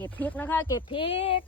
เก็บพริกนะคะ เก็บพริก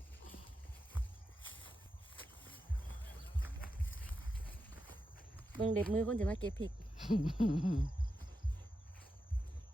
เบิ่งเด็บมือคนจะมาเก็บพริก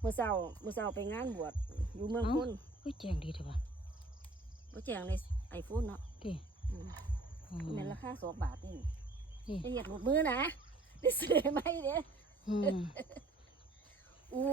เมื่อเช้าเมื่อเช้าไปงานบวชอยู่เมืองเอ้าพุนเฮ้ยแจงดีเถอะวะบ่แจงในไอโฟนเนาะดิอืมอืมแม่นราคาสองบาทนี่นี่จะเห็ดหมดมือนะได้ซื้อไหมเนี่ยอืมอู้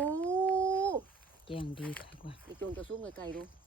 แจงดีค่ะกว่าไปจงจะซุ่มไกลๆดูอืม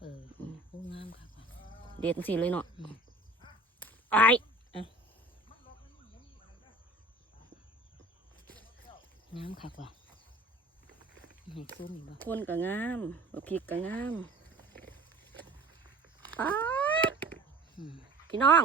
เอออืมโอ้งามค่ะกว่าเด็ดสิเลยเนาะอืมไอ้งามค่ะกว่าให้ซุ้มอีกบ่คนก็งามบักพริกก็งามป๊าดอืมพี่น้อง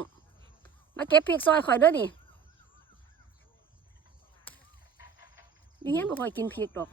มาเก็บพริกซอยข่อยเด้อนี่อยังเงี้ยบ่ค่อยกินพริกดอก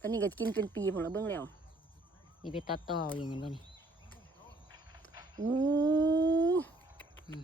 อันนี้ก็กินเป็นปีผมละเบิ่งแล้ว นี่ไปตัดต่ออย่างนั้นบ่นี่อู้อืม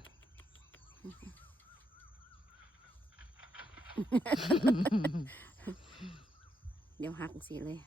เดี๋ยวหักสิเลย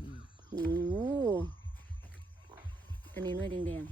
อืมโอ้อันนี้หน้อยแดง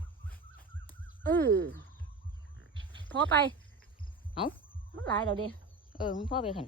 ๆเออพอไป เอ้ามันหลายแล้วเดิ เออของพ่อไปขัน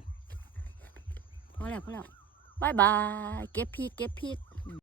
พอแล้วพอแล้วบายบาย เก็บพริกเก็บพริก